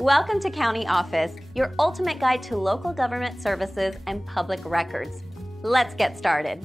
Welcome to County Office, your ultimate guide to local government services and public records. Let's get started.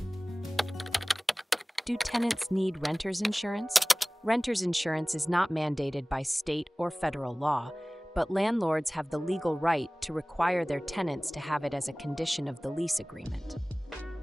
Do tenants need renter's insurance? Renter's insurance is not mandated by state or federal law, but landlords have the legal right to require their tenants to have it as a condition of the lease agreement.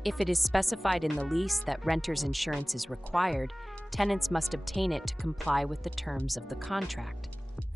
If it is specified in the lease that renter's insurance is required, tenants must obtain it to comply with the terms of the contract.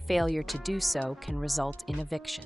Failure to do so can result in eviction.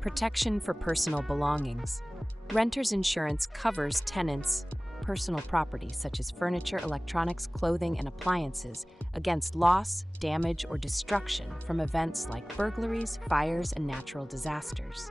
Protection for personal belongings. Renter's insurance covers tenants' personal property, such as furniture, electronics, clothing, and appliances, against loss, damage, or destruction from events like burglaries, fires, and natural disasters.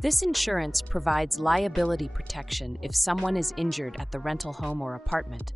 This insurance provides liability protection if someone is injured at the rental home or apartment.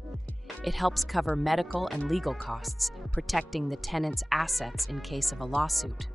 It helps cover medical and legal costs, protecting the tenant's assets in case of a lawsuit.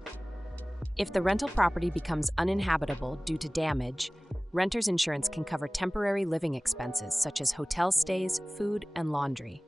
If the rental property becomes uninhabitable due to damage, renter's insurance can cover temporary living expenses such as hotel stays, food, and laundry.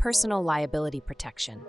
Personal liability protection.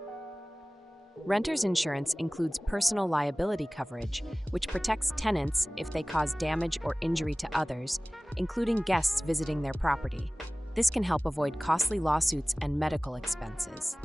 Renter's insurance includes personal liability coverage, which protects tenants if they cause damage or injury to others, including guests visiting their property. This can help avoid costly lawsuits and medical expenses.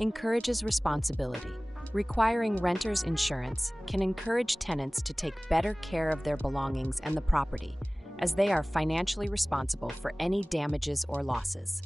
Encourages responsibility. Requiring renter's insurance can encourage tenants to take better care of their belongings and the property, as they are financially responsible for any damages or losses.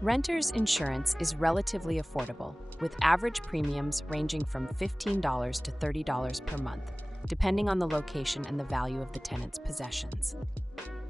Renter's insurance is relatively affordable, with average premiums ranging from $15 to $30 per month, depending on the location and the value of the tenant's possessions.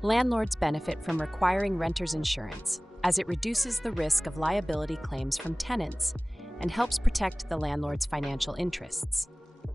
Landlords benefit from requiring renter's insurance, as it reduces the risk of liability claims from tenants and helps protect the landlord's financial interests.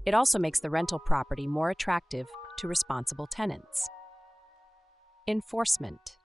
It also makes the rental property more attractive to responsible tenants. Enforcement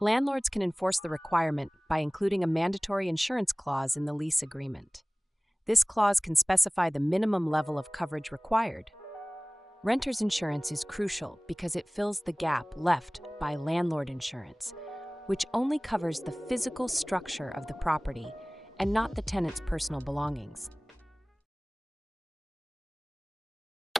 Landlords can enforce the requirement by including a mandatory insurance clause in the lease agreement. This clause can specify the minimum level of coverage required. Renter's insurance is crucial because it fills the gap left by landlord insurance, which only covers the physical structure of the property and not the tenant's personal belongings.